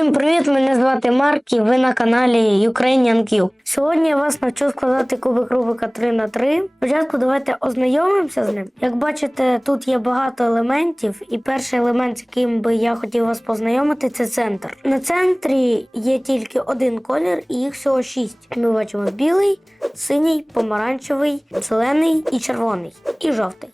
Всім привіт! Мене звати Марк і ви на каналі Ukrainian Cube. Сьогодні я вас навчу складати кубик Рубика 3 на 3 Спочатку давайте ознайомимося з ним. Як бачите, тут є багато елементів, і перший елемент, з яким би я хотів вас познайомити, це центр. На центрі є тільки один колір, і їх всього шість. Ми бачимо білий, синій, помаранчевий, зелений і червоний, і жовтий.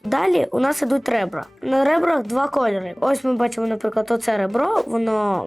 Далі у нас ідуть ребра. На ребрах два кольори. Ось ми бачимо, наприклад, оце ребро, воно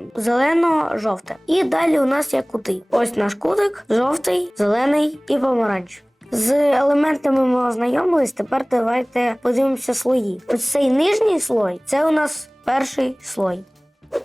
зелено-жовте. І далі у нас є кути. Ось наш кутик, жовтий, зелений і помаранчевий. З елементами ми ознайомились. Тепер давайте подивимося слої. Ось цей нижній слой це у нас перший слой.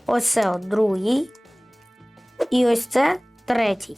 Ось це от другий. І ось це третій.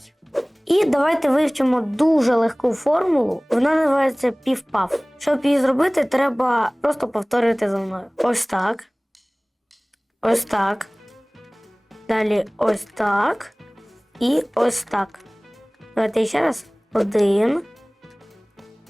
І давайте вивчимо дуже легку формулу. Вона називається півпав. Щоб її зробити, треба просто повторювати за мною. Ось так. Ось так. Далі ось так. І ось так. Давайте ще раз. Один.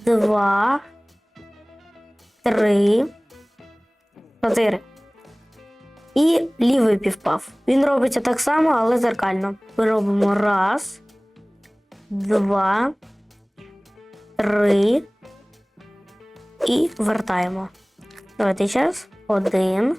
Два. Три. Чотири. І лівий півпав. Він робиться так само, але зеркально. Ми робимо раз два, три і вертаємо. Давайте ще раз. Один,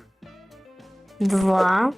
два,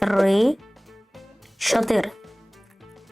три, чотири.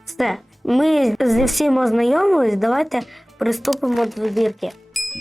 Все. Ми зі всім ознайомились. Давайте приступимо до збірки.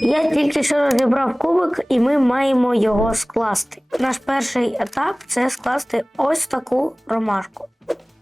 Я тільки що розібрав кубик, і ми маємо його скласти. Наш перший етап це скласти ось таку ромашку.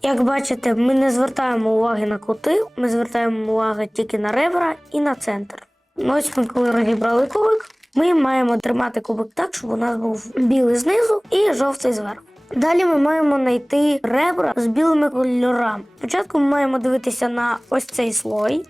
Як бачите, ми не звертаємо уваги на кути, ми звертаємо увагу тільки на ребра і на центр. Ну, Ось ми коли розібрали кубик, ми маємо тримати кубик так, щоб у нас був білий знизу і жовтий зверху. Далі ми маємо знайти ребра з білими кольорами. Спочатку ми маємо дивитися на ось цей слой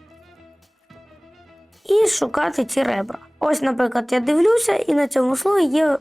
і шукати ці ребра. Ось, наприклад, я дивлюся, і на цьому слої є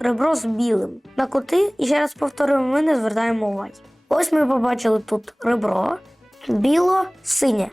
ребро з білим. На кути, і ще раз повторюємо, ми не звертаємо уваги. Ось ми побачили тут ребро біло-синє.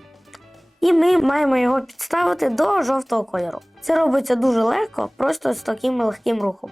І ми маємо його підставити до жовтого кольору. Це робиться дуже легко, просто з таким легким рухом.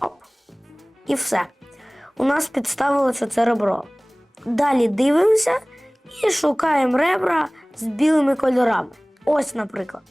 Оп. І все. У нас підставилося це ребро. Далі дивимося і шукаємо ребра з білими кольорами. Ось, наприклад.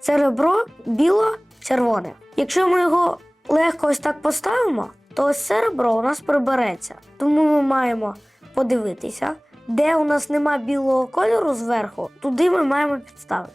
Це ребро біло-червоне. Якщо ми його легко ось так поставимо, то ось це ребро у нас прибереться. Тому ми маємо подивитися, де у нас нема білого кольору зверху, туди ми маємо підставити.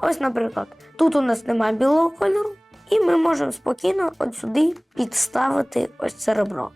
Ось, наприклад, тут у нас немає білого кольору, і ми можемо спокійно от сюди підставити ось це ребро.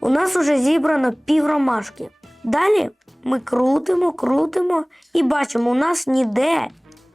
У нас вже зібрано пів ромашки. Далі ми крутимо, крутимо і бачимо, у нас ніде,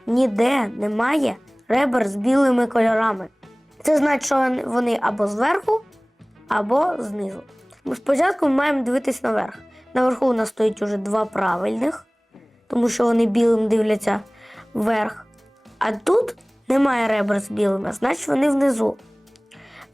ніде немає ребер з білими кольорами. Це значить, що вони або зверху, або знизу. Спочатку ми маємо дивитись наверх. Наверху у нас стоїть уже два правильних, тому що вони білим дивляться вверх. А тут немає ребер з білими, значить вони внизу.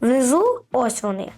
Внизу ось вони.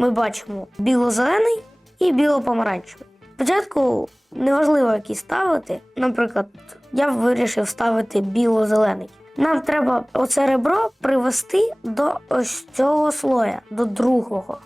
Ми бачимо біло-зелений і біло-помаранчевий. Спочатку неважливо, який ставити. Наприклад, я вирішив ставити біло-зелений. Нам треба оце ребро привести до ось цього слоя, до другого.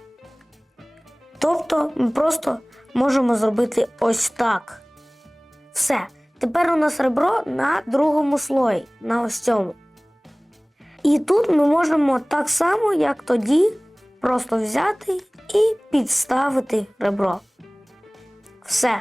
Тобто ми просто можемо зробити ось так. Все. Тепер у нас ребро на другому слої, на ось цьому. І тут ми можемо так само, як тоді, просто взяти і підставити ребро. Все.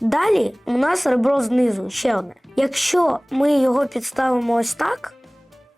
Далі у нас ребро знизу ще одне. Якщо ми його підставимо ось так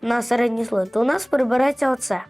на середній слой, то у нас прибереться оце.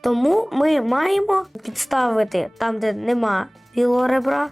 Тому ми маємо підставити там, де нема білого ребра,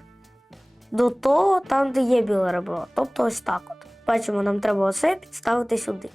до того, там, де є біле ребро. Тобто ось так от. Бачимо, нам треба оце підставити сюди.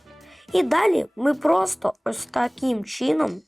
І далі ми просто ось таким чином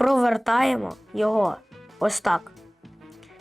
провертаємо його ось так.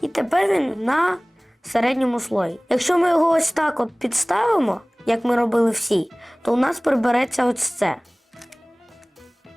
І тепер він на середньому слої. Якщо ми його ось так от підставимо, як ми робили всі, то у нас прибереться ось це.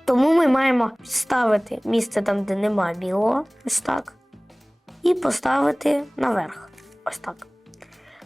Тому ми маємо ставити місце там, де нема білого, ось так. І поставити наверх. Ось так.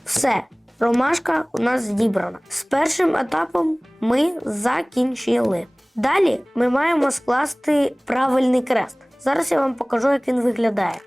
Все. Ромашка у нас зібрана. З першим етапом ми закінчили. Далі ми маємо скласти правильний крест. Зараз я вам покажу, як він виглядає.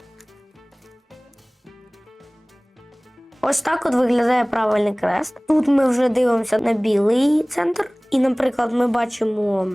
Ось так от виглядає правильний крест. Тут ми вже дивимося на білий центр, і, наприклад, ми бачимо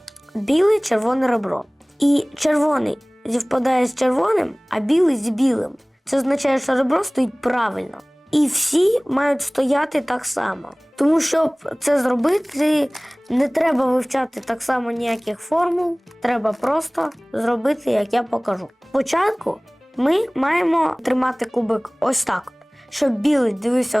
білий червоне ребро. І червоний зівпадає з червоним, а білий з білим. Це означає, що ребро стоїть правильно. І всі мають стояти так само. Тому щоб це зробити, не треба вивчати так само ніяких формул, треба просто зробити, як я покажу. Спочатку ми маємо тримати кубик ось так, щоб білий дивився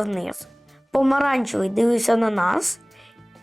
вниз, помаранчевий дивився на нас,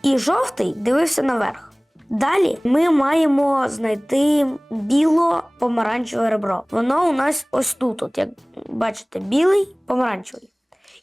і жовтий дивився наверх. Далі ми маємо знайти біло-помаранчеве ребро. Воно у нас ось тут, от, як бачите, білий, помаранчевий.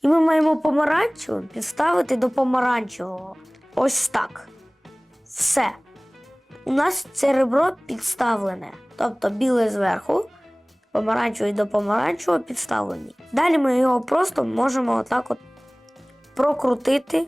І ми маємо помаранчевим підставити до помаранчевого. Ось так. Все. У нас це ребро підставлене. Тобто біле зверху, помаранчевий до помаранчевого підставлені. Далі ми його просто можемо отак от прокрутити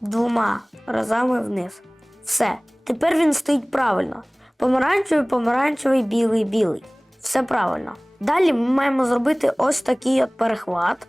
двома разами вниз. Все. Тепер він стоїть правильно. Помаранчевий, помаранчевий, білий, білий. Все правильно. Далі ми маємо зробити ось такий от перехват.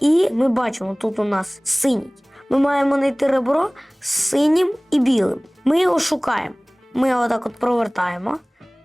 І ми бачимо, тут у нас синій. Ми маємо знайти ребро з синім і білим. Ми його шукаємо. Ми його так от провертаємо.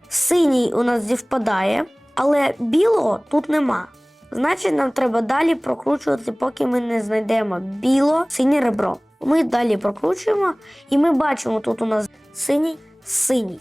Синій у нас зівпадає, але білого тут нема. Значить, нам треба далі прокручувати, поки ми не знайдемо біло-синє ребро. Ми далі прокручуємо, і ми бачимо, тут у нас синій, синій.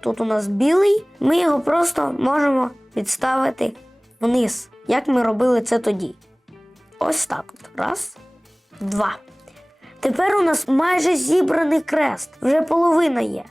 Тут у нас білий, ми його просто можемо відставити вниз, як ми робили це тоді. Ось так от. Раз, два. Тепер у нас майже зібраний крест, вже половина є.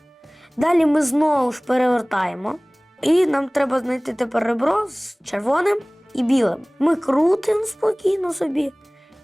Далі ми знову ж перевертаємо. І нам треба знайти тепер ребро з червоним і білим. Ми крутимо спокійно собі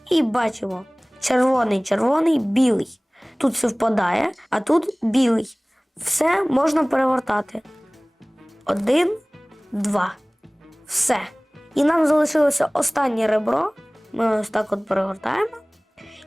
і бачимо червоний, червоний, білий. Тут совпадає, а тут білий. Все можна перевертати. Один, два. Все. І нам залишилося останнє ребро. Ми ось так от перегортаємо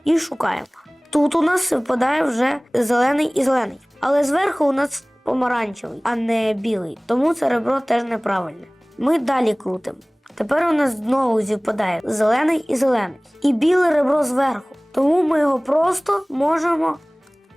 і шукаємо. Тут у нас випадає вже зелений і зелений. Але зверху у нас помаранчевий, а не білий. Тому це ребро теж неправильне. Ми далі крутимо. Тепер у нас знову зівпадає зелений і зелений. І біле ребро зверху. Тому ми його просто можемо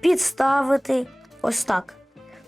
підставити ось так.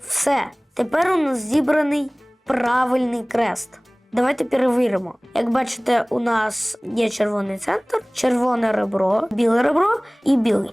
Все. Тепер у нас зібраний правильний крест. Давайте перевіримо. Як бачите, у нас є червоний центр, червоне ребро, біле ребро і білий.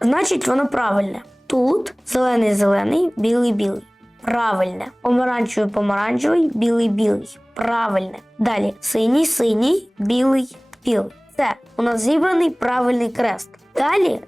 Значить, воно правильне. Тут зелений зелений, білий білий. Правильне. Помаранчевий помаранчевий, білий білий. Правильне. Далі синій синій, білий білий. Це у нас зібраний правильний крест. Далі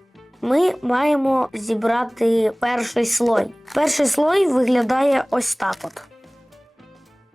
ми маємо зібрати перший слой. Перший слой виглядає ось так от.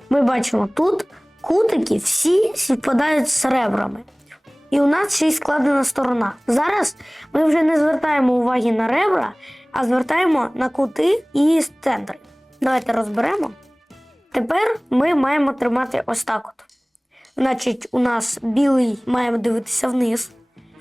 Ми бачимо тут кутики всі співпадають з ребрами. І у нас ще й складена сторона. Зараз ми вже не звертаємо уваги на ребра, а звертаємо на кути і центри. Давайте розберемо. Tепер ми маємо тримати ось так от. Значить, у нас білий має дивитися вниз,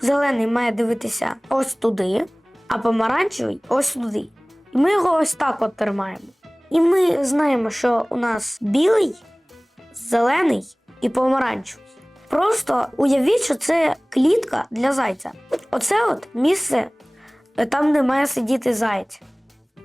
зелений має дивитися ось туди, а помаранчевий ось туди. І ми його ось так от тримаємо. І ми знаємо, що у нас білий, зелений і помаранчевий. Просто уявіть, що це клітка для зайця. Оце от місце е, там, де має сидіти заєць.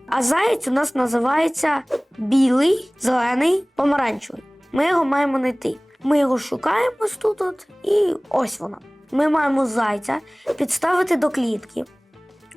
А заєць у нас називається білий, зелений, помаранчевий. Ми його маємо знайти. Ми його шукаємо тут, от, і ось воно. Ми маємо зайця підставити до клітки.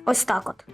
Ось так от.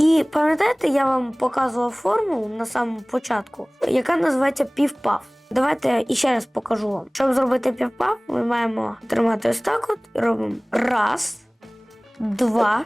І пам'ятаєте, я вам показував формулу на самому початку, яка називається півпав. Давайте іще раз покажу вам. Щоб зробити півпав, ми маємо тримати ось так от робимо раз, два,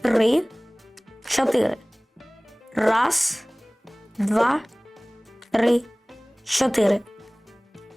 три, чотири. Раз, два, три, чотири.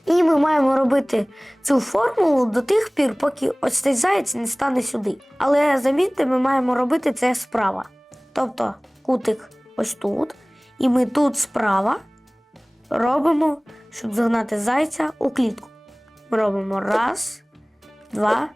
І ми маємо робити цю формулу до тих пір, поки ось цей заєць не стане сюди. Але замітьте, ми маємо робити це справа. Тобто кутик ось тут, і ми тут справа робимо, щоб загнати зайця у клітку. Ми робимо раз, два,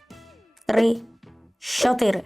три, чотири.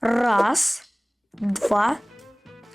Раз, два,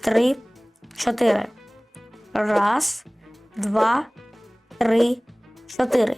три, чотири. Раз, два, три, чотири.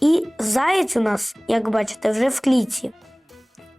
І заєць у нас, як бачите, вже в клітці.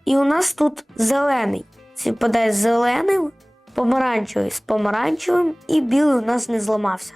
І у нас тут зелений. Співпадає з зеленим, помаранчевий з помаранчевим, і білий у нас не зламався.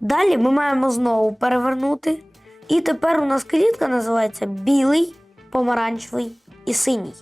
Далі ми маємо знову перевернути. І тепер у нас клітка називається білий, помаранчевий і синій.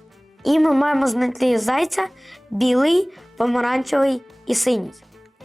І ми маємо знайти зайця білий, помаранчевий і синій.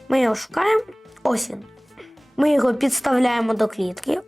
Ми його шукаємо. Ось він. Ми його підставляємо до клітки.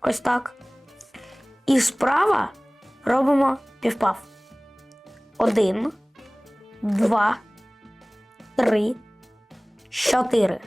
Ось так. І справа робимо півпав. Один, два, три, чотири.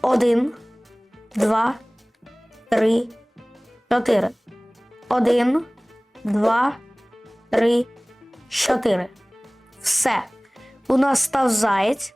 Один, два, три, чотири. Один, два, три, чотири. Все. У нас став заєць.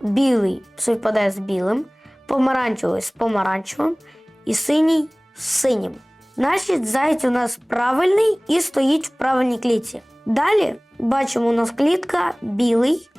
Білий співпадає з білим, помаранчевий з помаранчевим і синій з синім. Значить, заєць у нас правильний і стоїть в правильній клітці. Далі бачимо у нас клітка білий,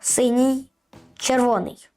синій, червоний.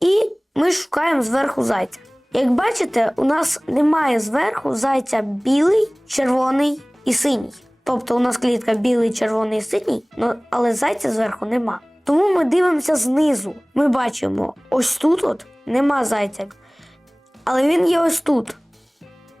І ми шукаємо зверху зайця. Як бачите, у нас немає зверху зайця білий, червоний і синій. Тобто у нас клітка білий, червоний і синій, але зайця зверху нема. Тому ми дивимося знизу. Ми бачимо, ось тут от нема зайця. Але він є ось тут.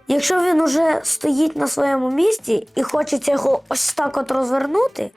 Якщо він уже стоїть на своєму місці і хочеться його ось так от розвернути,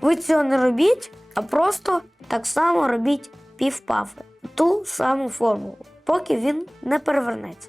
ви цього не робіть, а просто так само робіть півпафи. Ту саму формулу, поки він не перевернеться.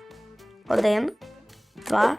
Один, два,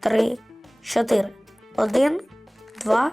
три, чотири. Один, два,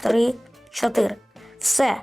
три, чотири. Все.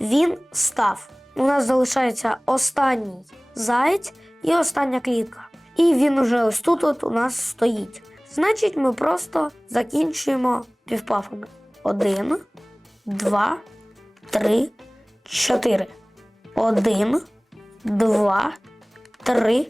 Він став. У нас залишається останній заєць і остання клітка. І він уже ось тут от у нас стоїть. Значить, ми просто закінчуємо півпафами. Один, два, три, чотири. Один, два, три,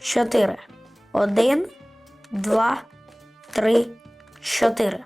чотири. Один, два, три, чотири.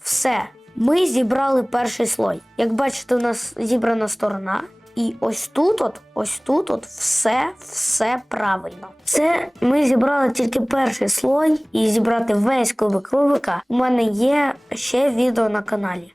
Все. Ми зібрали перший слой. Як бачите, у нас зібрана сторона. І ось тут, от, ось тут, от все, все правильно. Це ми зібрали тільки перший слой, і зібрати весь кубик Рубика у мене є ще відео на каналі.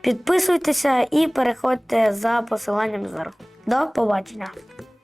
Підписуйтеся і переходьте за посиланням зверху. До побачення!